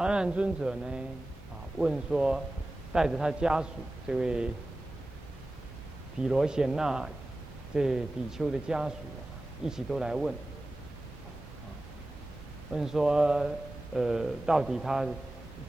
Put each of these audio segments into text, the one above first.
阿难尊者呢，啊，问说，带着他家属这位比罗贤那这比丘的家属一起都来问，问说，呃，到底他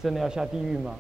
真的要下地狱吗？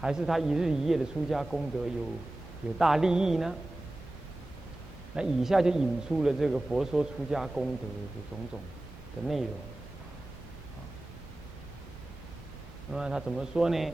还是他一日一夜的出家功德有有大利益呢？那以下就引出了这个佛说出家功德的种种的内容。那么他怎么说呢？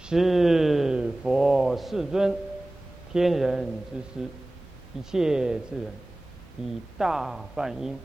是佛世尊，天人之师，一切智人，以大梵音，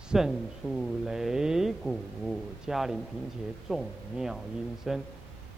胜出雷鼓，嘉陵频伽众妙音声，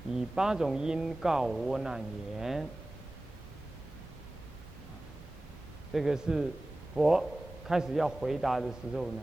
以八种音告我难言。这个是佛开始要回答的时候呢，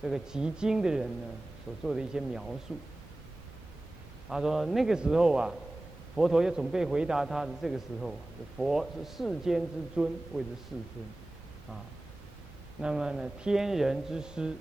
这个集经的人呢所做的一些描述。他说：“那个时候啊，佛陀要准备回答他的这个时候，佛是世间之尊，谓之世尊，啊，那么呢，天人之师，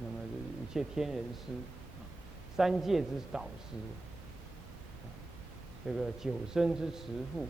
那么一切天人师，三界之导师，这个九生之慈父，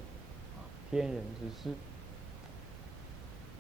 啊，天人之师，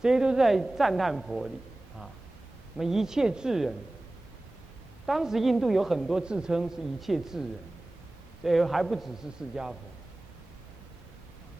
这些都在赞叹佛的啊，那么一切智人。”当时印度有很多自称是一切智人，这还不只是释迦佛，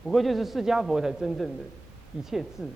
不过就是释迦佛才真正的一切智人。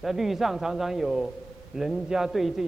在律上常常有人家对这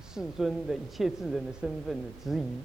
世尊的一切智人的身份的质疑，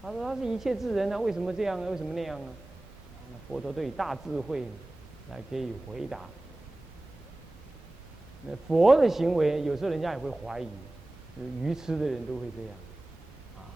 他说他是一切智人啊，为什么这样啊？为什么那样啊？佛陀对大智慧来给予回答。那佛的行为有时候人家也会怀疑。愚痴的人都会这样，啊，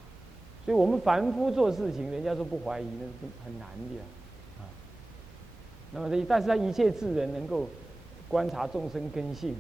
所以我们凡夫做事情，人家说不怀疑，那是很难的，啊。那么这，但是他一切智人能够观察众生根性，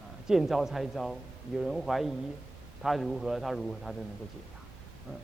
啊，见招拆招，有人怀疑他如何，他如何，他都能够解答，嗯。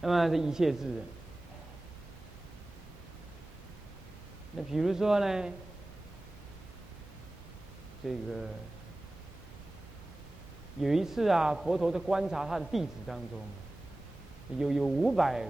那么这一切智人，那比如说呢，这个。有一次啊，佛陀在观察他的弟子当中，有有五百个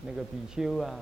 那个比丘啊，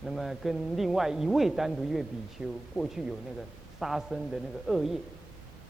那么跟另外一位单独一位比丘，过去有那个杀生的那个恶业，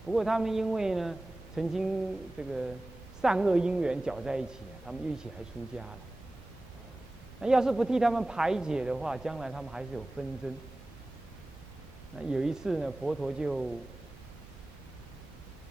不过他们因为呢，曾经这个善恶因缘搅在一起啊，他们一起还出家了。那要是不替他们排解的话，将来他们还是有纷争。那有一次呢，佛陀就。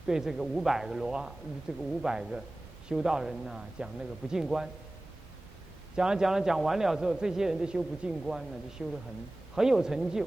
对这个五百个罗，这个五百个修道人呐，讲那个不净观，讲了讲了讲完了之后，这些人就修不净观呢，就修得很很有成就，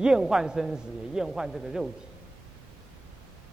厌患生死，也厌患这个肉体，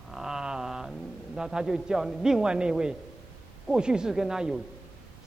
啊，那他就叫另外那位过去是跟他有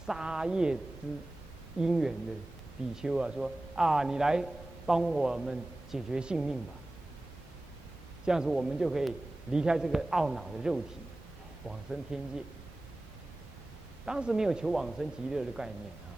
杀业之因缘的比丘啊，说啊，你来帮我们解决性命吧，这样子我们就可以。离开这个懊恼的肉体，往生天界。当时没有求往生极乐的概念啊，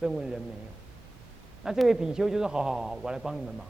声闻人没有。那这位比丘就说：“好好好，我来帮你们忙。”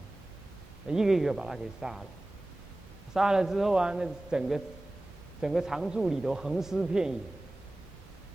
一个一个把他给杀了。杀了之后啊，那整个整个常住里头横尸遍野，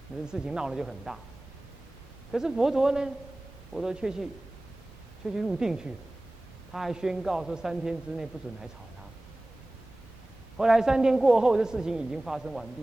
那事情闹得就很大。可是佛陀呢，佛陀却去却去入定去了。他还宣告说：三天之内不准来吵。后来三天过后，这事情已经发生完毕，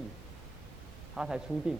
他才出定。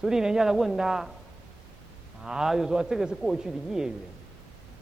出定，人家来问他，啊，就说这个是过去的业缘，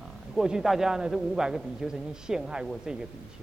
啊，过去大家呢这五百个比丘曾经陷害过这个比丘，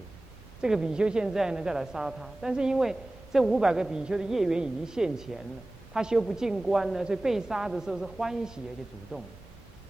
这个比丘现在呢再来杀他，但是因为这五百个比丘的业缘已经现前了，他修不进关呢，所以被杀的时候是欢喜而且主动，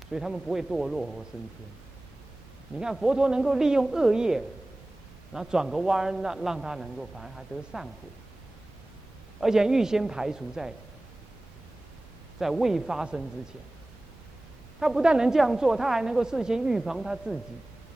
所以他们不会堕落或升天。你看佛陀能够利用恶业。然后转个弯，让让他能够反而还得善果，而且预先排除在在未发生之前。他不但能这样做，他还能够事先预防他自己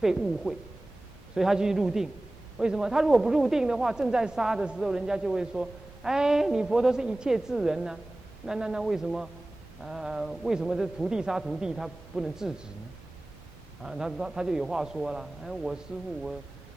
被误会，所以他就去入定。为什么？他如果不入定的话，正在杀的时候，人家就会说：“哎，你佛陀是一切智人呢，那那那为什么？呃，为什么这徒弟杀徒弟，他不能制止呢？”啊，他他他就有话说了：“哎，我师傅我。”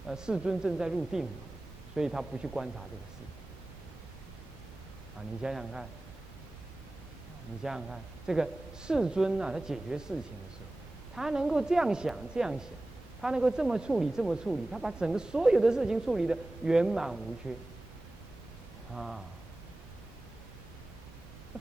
呃，世尊正在入定，所以他不去观察这个事。啊，你想想看，你想想看，这个世尊啊，他解决事情的时候，他能够这样想，这样想，他能够这么处理，这么处理，他把整个所有的事情处理的圆满无缺，啊，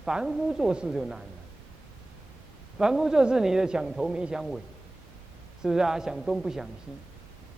凡夫做事就难了。凡夫做事，你的想头没想尾，是不是啊？想东不想西，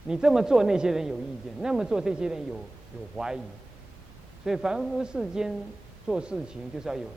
你这么做，那些人有意见；那么做，这些人有有怀疑。所以凡夫世间做事情，就是要有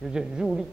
有忍辱力，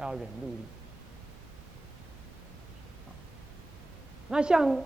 要忍辱力。那像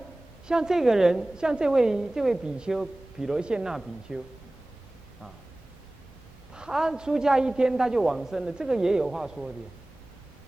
像这个人，像这位这位比丘，比罗谢那比丘。啊他出家一天他就往生了，这个也有话说的，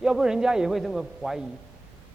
要不人家也会这么怀疑。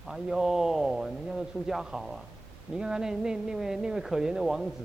哎呦，人家说出家好啊，你看看那那那位那位可怜的王子，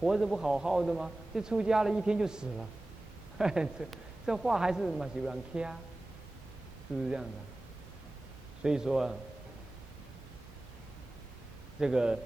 活着不好好的吗？这出家了一天就死了，这这话还是蛮喜欢听，是不是这样的？所以说，这个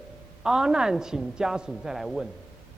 阿难请家属再来问，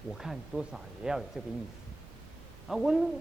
我看多少也要有这个意思啊，问。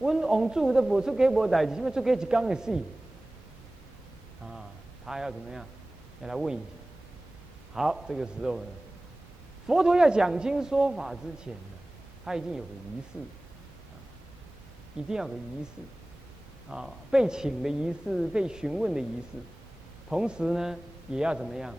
温王住都不出给无代志，什么出给一缸的事？啊，他要怎么样？要来问一下。好，这个时候呢，佛陀要讲经说法之前呢，他已经有个仪式，一定要有个仪式，啊，被请的仪式，被询问的仪式，同时呢，也要怎么样？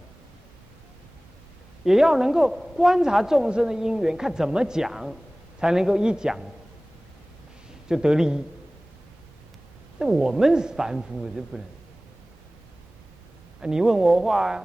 也要能够观察众生的因缘，看怎么讲，才能够一讲。就得利益，那我们凡夫就不能。你问我话，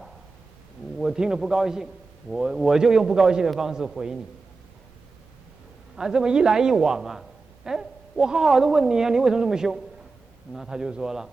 我听了不高兴，我我就用不高兴的方式回你。啊，这么一来一往啊，哎，我好好的问你啊，你为什么这么凶？那他就说了，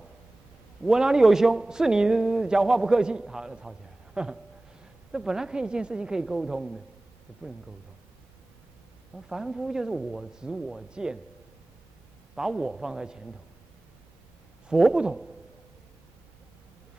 我哪里有凶？是你讲话不客气，好了，吵起来了。这本来可以一件事情可以沟通的，就不能沟通。凡夫就是我执我见。把我放在前头，佛不同，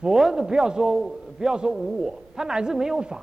佛的不要说不要说无我，他乃至没有法，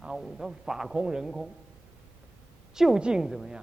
啊，他法空人空，究竟怎么样？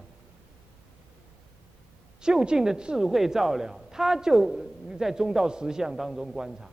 究竟的智慧照了，他就在中道实相当中观察，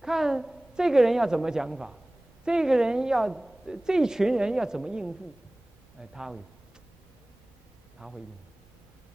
看这个人要怎么讲法，这个人要这一群人要怎么应付，哎，他会，他会应。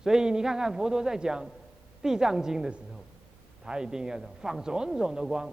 所以你看看佛陀在讲《地藏经》的时候，他一定要放种种的光。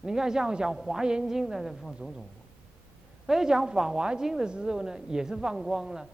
你看像我讲《华严经》的放种种光，而讲《法华经》的时候呢，也是放光了，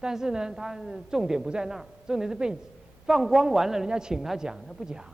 但是呢，他重点不在那儿，重点是被放光完了，人家请他讲，他不讲。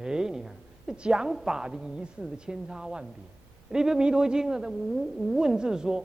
哎，你看这讲法的仪式的千差万别。你比如《弥陀经》呢，他无无问自说，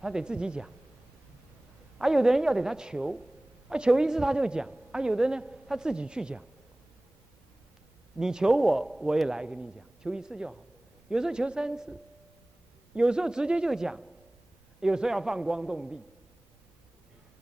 他得自己讲。啊，有的人要给他求，啊，求一次他就讲，啊，有的呢他自己去讲。你求我，我也来跟你讲，求一次就好。有时候求三次，有时候直接就讲，有时候要放光动地，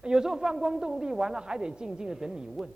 有时候放光动地完了还得静静的等你问。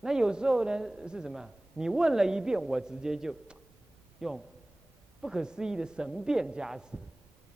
那有时候呢是什么？你问了一遍，我直接就用不可思议的神变加持，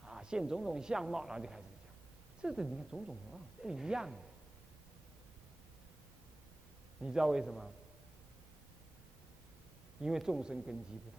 啊，现种种相貌，然后就开始讲。这个你看种种啊不一样，你知道为什么？因为众生根基不同。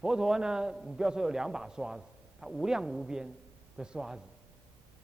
佛陀呢，你不要说有两把刷子，他无量无边的刷子，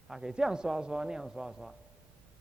他可以这样刷刷那样刷刷，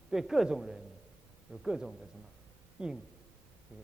对各种人有各种的什么应这个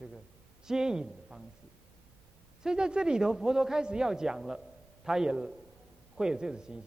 这个接引的方式。所以在这里头，佛陀开始要讲了。他也会有这种情形，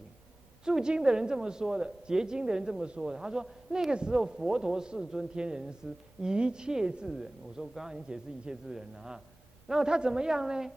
注经的人这么说的，结经的人这么说的。他说那个时候佛陀世尊天人师一切智人，我说刚刚已经解释一切智人了啊。那么他怎么样呢？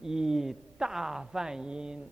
以大梵音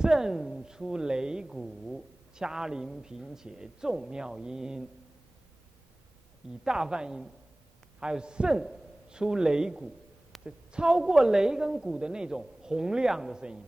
胜出擂鼓，掐铃频且众妙音。以大梵音，还有胜出擂鼓。超过雷跟鼓的那种洪亮的声音，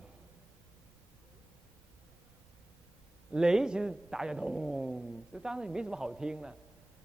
雷其实大家咚，这当然也没什么好听的，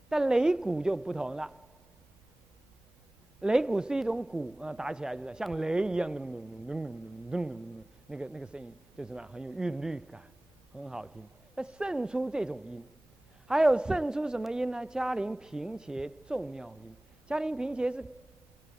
但雷鼓就不同了。擂鼓是一种鼓啊，打起来就是像雷一样的咚咚咚咚咚咚，那个那个声音就是什么很有韵律感，很好听。那胜出这种音，还有胜出什么音呢？嘉陵平茄众妙音。嘉陵平茄是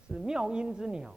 是妙音之鸟，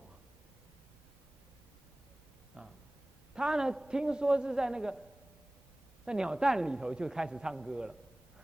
啊，他呢听说是在那个在鸟蛋里头就开始唱歌了，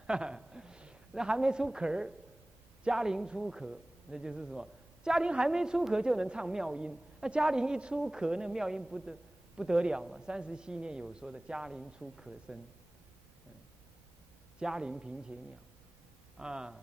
那还没出壳，嘉陵出壳，那就是什么？嘉陵还没出壳就能唱妙音，那嘉陵一出壳，那妙音不得不得了嘛。三十七念有说的嘉陵出壳声，嘉陵平前鸟，啊，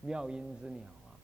妙音之鸟啊，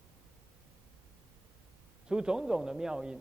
出种种的妙音，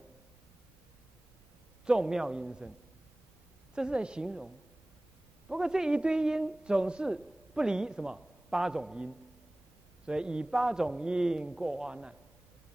众妙音声，这是在形容。不过这一堆音总是不离什么八种音，所以以八种音过万难。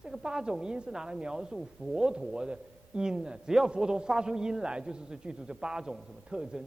这个八种音是拿来描述佛陀的音呢？只要佛陀发出音来，就是是具足这八种什么特征？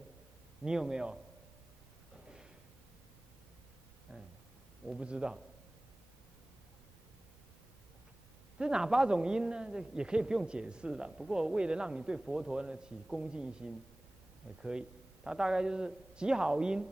你有没有？嗯，我不知道。这哪八种音呢？这也可以不用解释了。不过为了让你对佛陀呢起恭敬心，也可以。它大概就是极好音、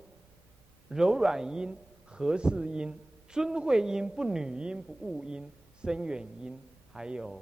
柔软音、和适音、尊慧音、不女音、不物音。深远音，还有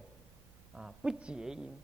啊不结音。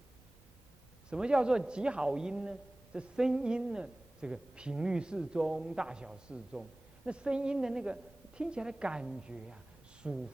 什么叫做极好音呢？这声音呢，这个频率适中，大小适中。那声音的那个听起来的感觉啊，舒服。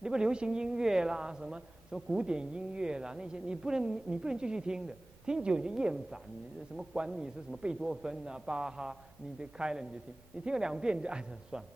你不流行音乐啦，什么什么古典音乐啦，那些你不能你不能继续听的，听久你就厌烦。你什么管你是什么贝多芬啊、巴哈，你就开了你就听，你听了两遍你就哎算了，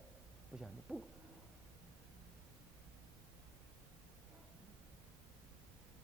不想不。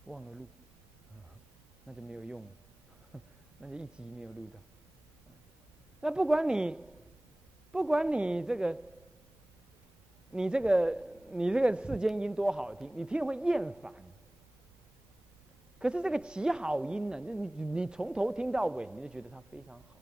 忘了录，那就没有用了，那就一集没有录到。那不管你，不管你这个，你这个，你这个世间音多好听，你听会厌烦。可是这个极好音呢，你你你从头听到尾，你就觉得它非常好，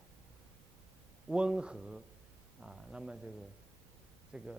温和，啊，那么这个，这个，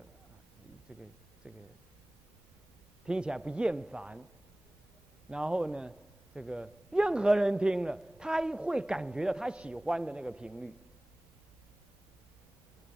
这个这个，听起来不厌烦。然后呢，这个任何人听了，他会感觉到他喜欢的那个频率。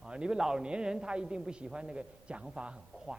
啊，你们老年人他一定不喜欢那个讲法很快，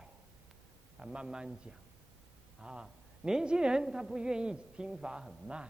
啊，慢慢讲，啊，年轻人他不愿意听法很慢。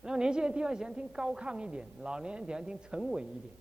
那么年轻人听话喜欢听高亢一点，老年人喜欢听沉稳一点，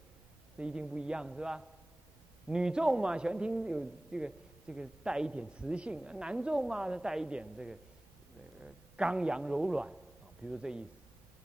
这一定不一样，是吧？女众嘛喜欢听有这个这个带一点磁性，男众嘛带一点这个呃。刚阳柔软啊，比如这意思，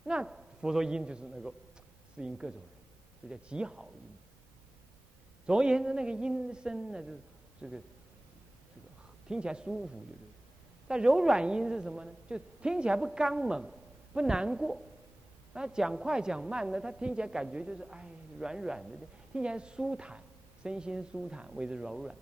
那佛说音就是那个适应各种人，这叫极好音。总而言之，那个音声呢，就是这个这个听起来舒服，就是。那柔软音是什么呢？就听起来不刚猛，不难过。那讲快讲慢呢，它听起来感觉就是哎软软的，听起来舒坦，身心舒坦，为之柔软。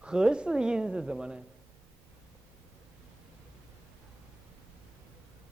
合适音是什么呢？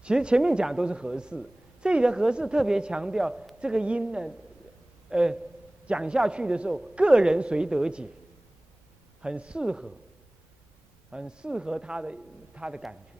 其实前面讲都是合适，这里的合适特别强调这个音呢，呃，讲下去的时候，个人随得解，很适合，很适合他的他的感觉，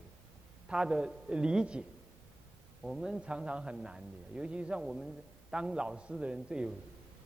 他的理解。我们常常很难的，尤其像我们当老师的人最有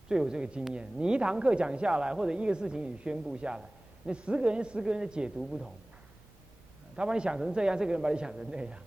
最有这个经验。你一堂课讲下来，或者一个事情你宣布下来，你十个人十个人的解读不同，他把你想成这样，这个人把你想成那样。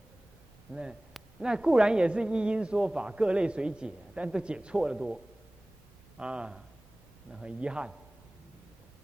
那那固然也是一因说法，各类随解，但都解错了多，啊，那很遗憾。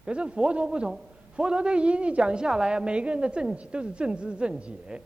可是佛陀不同，佛陀这个音一讲下来啊，每个人的正都是正知正解，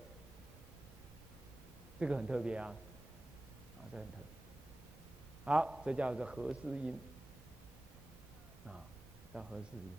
这个很特别啊，啊，这很特。好，这叫做合适音，啊，叫合适音。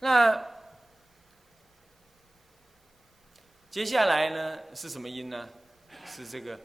那接下来呢是什么音呢？是这个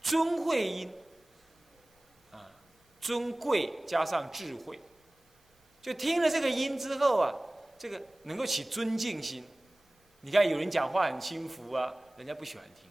尊慧音啊，尊贵加上智慧，就听了这个音之后啊，这个能够起尊敬心。你看有人讲话很轻浮啊，人家不喜欢听。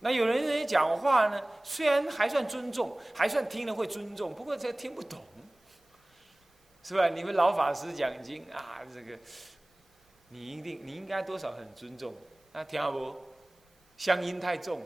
那有人人讲话呢，虽然还算尊重，还算听了会尊重，不过这听不懂，是吧？你们老法师讲经啊，这个你一定你应该多少很尊重。那听好不？乡音太重，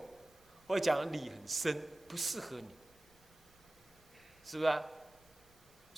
或者讲理很深，不适合你，是不是？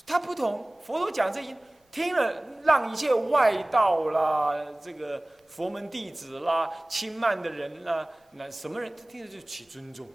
他不同，佛陀讲这些，听了让一切外道啦，这个佛门弟子啦，轻慢的人啦，那什么人，他听着就起尊重。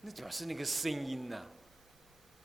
那主要是那个声音呐，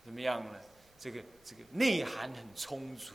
怎么样呢？这个这个内涵很充足。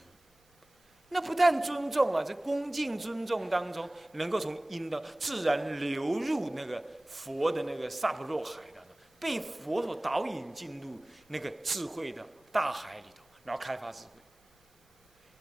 那不但尊重啊，在恭敬尊重当中，能够从音的自然流入那个佛的那个萨婆若海当中，被佛所导引进入那个智慧的大海里头，然后开发智慧。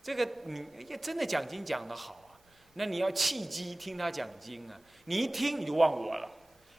这个你也真的讲经讲得好啊，那你要契机听他讲经啊，你一听你就忘我了，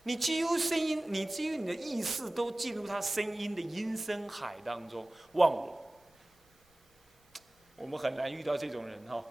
你几乎声音，你几乎你的意识都进入他声音的音声海当中，忘我。我们很难遇到这种人哈，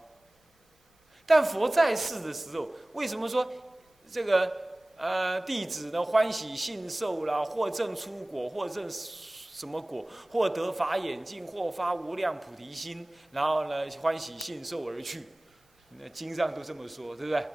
但佛在世的时候，为什么说这个呃弟子呢欢喜信受啦，或证出果，或证什么果，或得法眼净，或发无量菩提心，然后呢欢喜信受而去？那经上都这么说，对不对？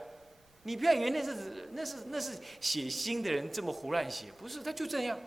你不要以为那是那是那是写经的人这么胡乱写，不是，他就这样，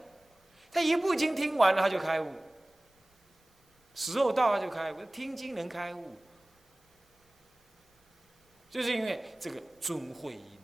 他一部经听完了，他就开悟。时候到他就开悟，听经能开悟，就是因为这个尊慧音，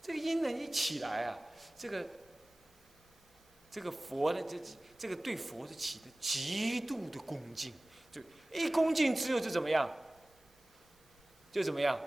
这个音呢一起来啊，这个这个佛的这这个对佛的起的极度的恭敬，就一恭敬之后就怎么样？就怎么样？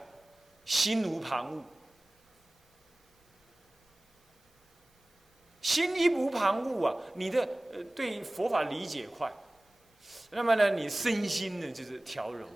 心无旁骛，心一无旁骛啊，你的呃对佛法理解快。那么呢，你身心呢就是调柔，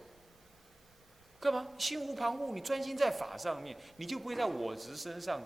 干嘛？心无旁骛，你专心在法上面，你就不会在我执身上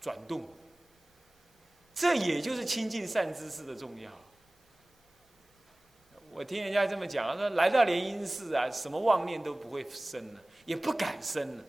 转动。这也就是亲近善知识的重要。我听人家这么讲，他说来到莲因寺啊，什么妄念都不会生了，也不敢生了，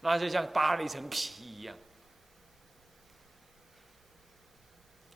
那就像扒了一层皮一样。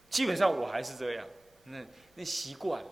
基本上我还是这样。那那习惯了，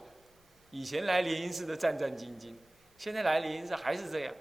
以前来莲音寺都战战兢兢，现在来莲音寺还是这样，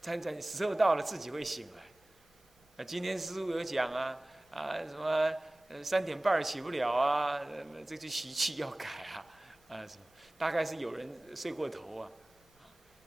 战战时候到了自己会醒来。啊，今天师傅有讲啊啊什么呃三点半起不了啊，这就习气要改啊啊什么，大概是有人睡过头啊。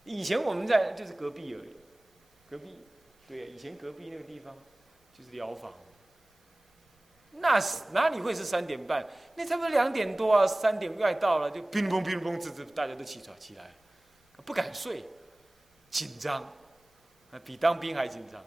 以前我们在就是隔壁而已，隔壁，对，以前隔壁那个地方就是疗房。那是哪里会是三点半？那差不多两点多啊，三点快到了，就乒乓乒乓吱吱，大家都起床起来，不敢睡，紧张，啊，比当兵还紧张，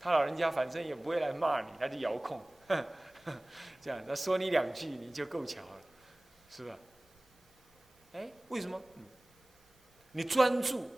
他老人家反正也不会来骂你，他就遥控，这样他说你两句你就够巧了，是吧？哎，为什么？嗯你专注，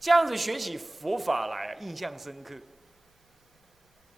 这样子学起佛法来，印象深刻。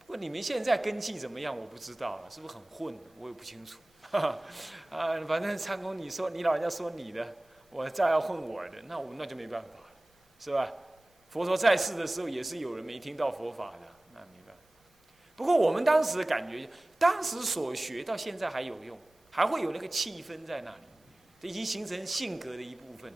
不过你们现在根气怎么样？我不知道了，是不是很混？我也不清楚。啊，反正参公你说你老人家说你的，我再要混我的，那我那就没办法了，是吧？佛陀在世的时候也是有人没听到佛法的，不过我们当时的感觉，当时所学到现在还有用，还会有那个气氛在那里，这已经形成性格的一部分。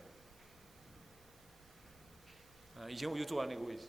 啊，以前我就坐在那个位置，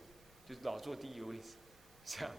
就老坐第一个位置，这样。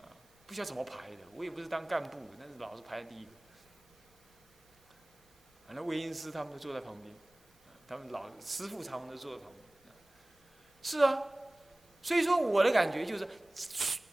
啊不晓得怎么排的，我也不是当干部，但是老是排在第一个。反正魏因师他们都坐在旁边，他们老师傅他们都坐在旁边。是啊，所以说我的感觉就是，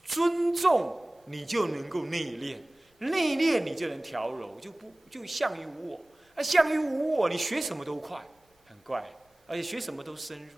尊重你就能够内练，内练你就能调柔，就不就向于无我。啊，相于无我，你学什么都快，很怪，而且学什么都深入。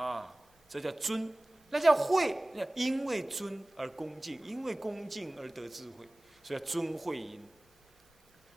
啊，这叫尊。那叫慧，因为尊而恭敬，因为恭敬而得智慧，所以叫尊慧音。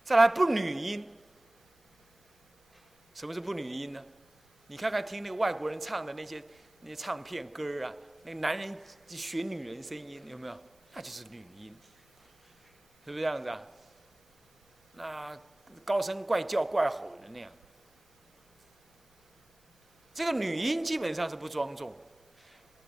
再来不女音，什么是不女音呢？你看看听那个外国人唱的那些那些唱片歌啊，那个男人学女人声音有没有？那就是女音，是不是这样子啊？那高声怪叫怪吼的那样，这个女音基本上是不庄重。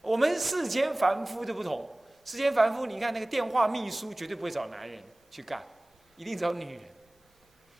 我们世间凡夫就不同，世间凡夫，你看那个电话秘书绝对不会找男人去干，一定找女人。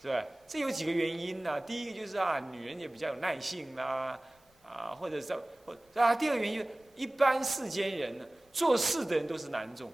是吧？这有几个原因呢？第一个就是啊，女人也比较有耐性啦，啊，或者是或啊，第二个原因，一般世间人呢，做事的人都是男众，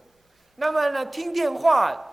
那么呢，听电话，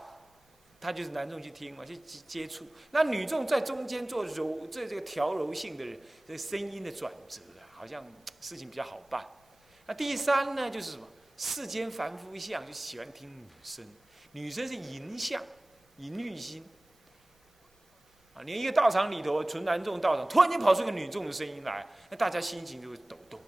他就是男众去听嘛，去接接触。那女众在中间做柔，这这个调柔性的人，这声音的转折啊，好像事情比较好办。那第三呢，就是什么？世间凡夫相就喜欢听女声，女生是淫相，淫欲心。啊，连一个道场里头，纯男众道场，突然间跑出个女众的声音来，那大家心情就会抖动，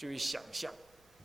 就会想象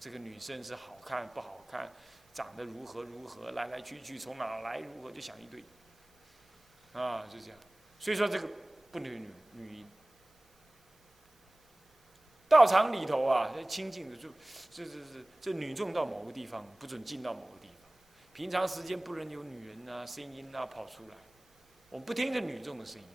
这个女生是好看不好看，长得如何如何，来来去去从哪来，如何就想一堆，啊，就这样。所以说这个不能女女音。道场里头啊，清净的就，是是是这女众到某个地方不准进到某个地方，平常时间不能有女人啊声音啊跑出来。我不听这女众的声音，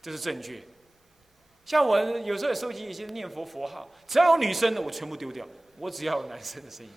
这是正确。像我有时候也收集一些念佛佛号，只要有女生的，我全部丢掉，我只要有男生的声音。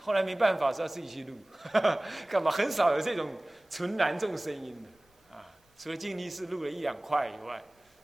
后来没办法，是要自己去录，干嘛？很少有这种纯男众声音的啊，除了净力士录了一两块以外，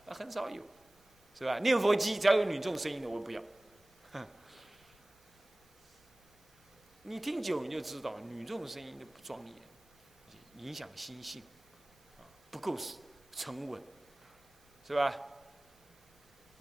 那很少有，是吧？念佛机只要有女众声音的，我不要。你听久你就知道，女众的声音就不庄严，影响心性。不够沉稳，是吧？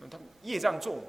他业障重，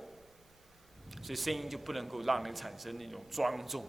所以声音就不能够让人产生那种庄重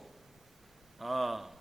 啊。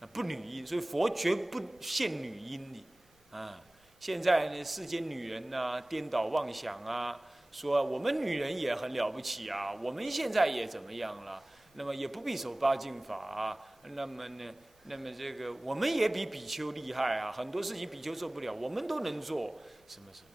那不女音，所以佛绝不限女音里啊。现在呢，世间女人呢，颠倒妄想啊，说我们女人也很了不起啊，我们现在也怎么样了？那么也不必守八敬法啊。那么呢？那么这个我们也比比丘厉害啊，很多事情比丘做不了，我们都能做，什么什么，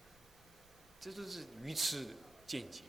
这都是愚痴的见解，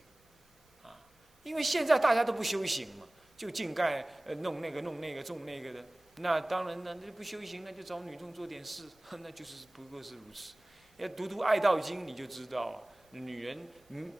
啊，因为现在大家都不修行嘛，就净盖弄那个弄那个种那个的，那当然呢，那不修行，那就找女众做点事，那就是不过是如此。要读读《爱道经》，你就知道，女人嗯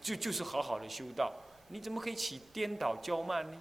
就就是好好的修道，你怎么可以起颠倒娇慢呢？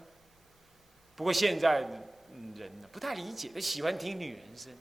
不过现在。人呢不太理解，他喜欢听女人声，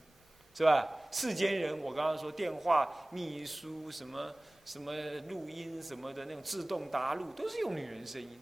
是吧？世间人，我刚刚说电话、秘书什么什么录音什么的那种自动答录，都是用女人声音，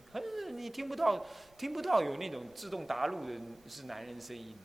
你听不到，听不到有那种自动答录的是男人声音，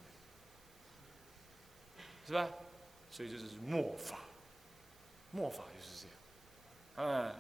是吧？所以这就是末法，末法就是这样，嗯。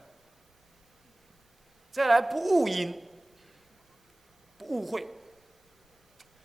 再来不误音，不误会。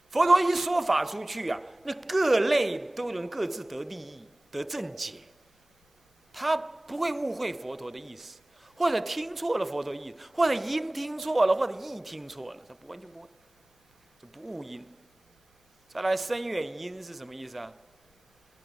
佛陀一说法出去啊，那各类都能各自得利益、得正解，他不会误会佛陀的意思，或者听错了佛陀意思，或者音听错了，或者意听错了，他不完全不会，就不误音。再来，声远音是什么意思啊？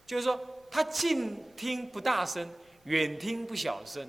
就是说他近听不大声，远听不小声。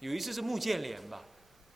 有一次是目犍连吧，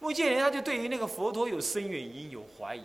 目犍连他就对于那个佛陀有声远音有怀疑。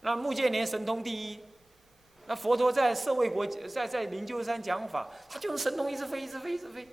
那目犍连神通第一，那佛陀在舍卫国在在灵鹫山讲法，他就是神通一直飞，一直飞，一直飞，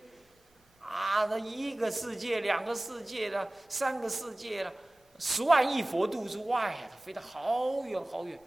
啊，那一个世界、两个世界的、三个世界了，十万亿佛度之外，他飞得好远好远，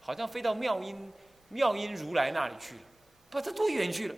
好像飞到妙音妙音如来那里去了，不，他多远去了？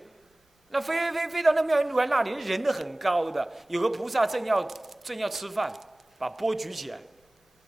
那飞飞飞飞到那妙音如来那里，人都很高的，有个菩萨正要正要吃饭，把钵举起来。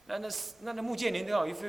那那那那木剑连正好一飞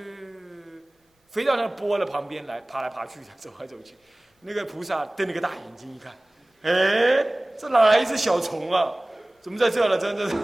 飞到那波的旁边来，爬来爬去的，走来走去。那个菩萨瞪了个大眼睛一看，哎，这哪来一只小虫啊？怎么在这了？真的是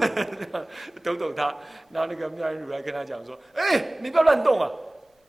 抖抖他。然后那个妙音如来跟他讲说：“哎，你不要乱动啊！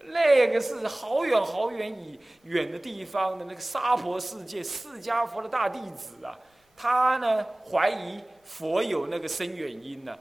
那个是好远好远以远的地方的那个沙婆世界释迦佛的大弟子啊，他呢怀疑佛有那个深远音呢。”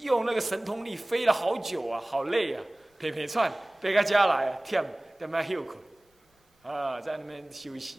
用那个神通力飞了好久啊，好累啊，撇撇窜，飞到家来，天，在那休困，啊，在那边休息。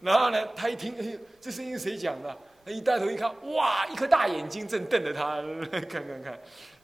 然后呢，他一听，哎呦，这声音谁讲的？他一抬头一看，哇，一颗大眼睛正瞪着他，看看看，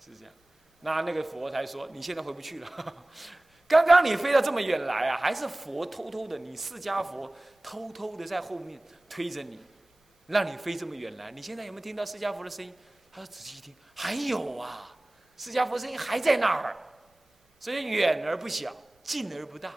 是这样。那那个佛才说，你现在回不去了。刚刚你飞到这么远来啊，还是佛偷偷的，你释迦佛偷偷的在后面推着你，让你飞这么远来。你现在有没有听到释迦佛的声音？他说：“仔细一听，还有啊，释迦佛声音还在那儿，所以远而不小，近而不大，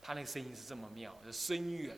他那个声音是这么妙，是深远。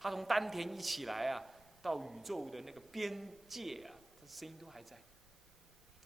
他从丹田一起来啊，到宇宙的那个边界啊，他声音都还在。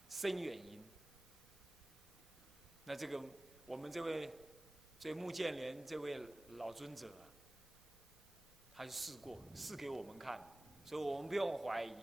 深远音。那这个我们这位这木建连这位老尊者啊，他就试过，试给我们看，所以我们不用怀疑。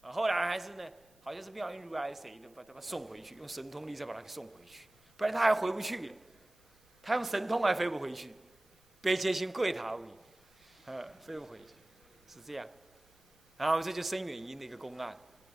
啊，后来还是呢，好像是妙音如来谁的，把他把送回去，用神通力再把他给送回去，不然他还回不去。他用神通还飞不回去，悲切心跪塔里，呃，飞不回去，是这样。然后这就深远音的一个公案，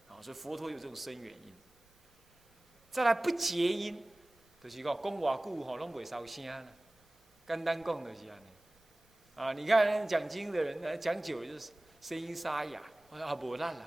啊，所以佛陀有这种深远音。再来不结音，就是讲讲偌久吼，拢袂烧声啦。简单讲就是安尼。啊，你看讲经的人，讲久就是声音沙哑，我说啊，无难啦，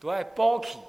都爱补气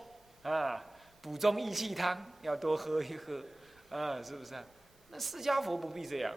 啊，补中益气汤要多喝一喝，啊，是不是啊？那释迦佛不必这样，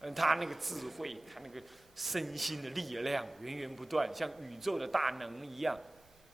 嗯，他那个智慧，他那个身心的力量源源不断，像宇宙的大能一样，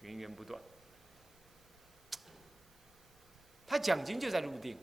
源源不断。他讲经就在入定，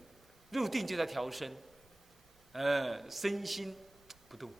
入定就在调身，嗯，身心不动，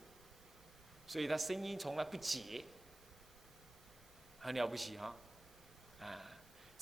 所以他声音从来不结，很了不起哈，啊，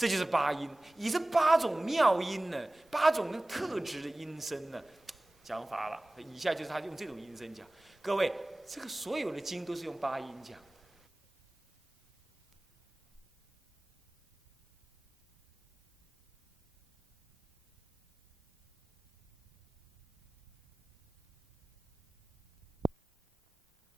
这就是八音，以这八种妙音呢，八种那特质的音声呢，讲法了。以下就是他用这种音声讲，各位，这个所有的经都是用八音讲。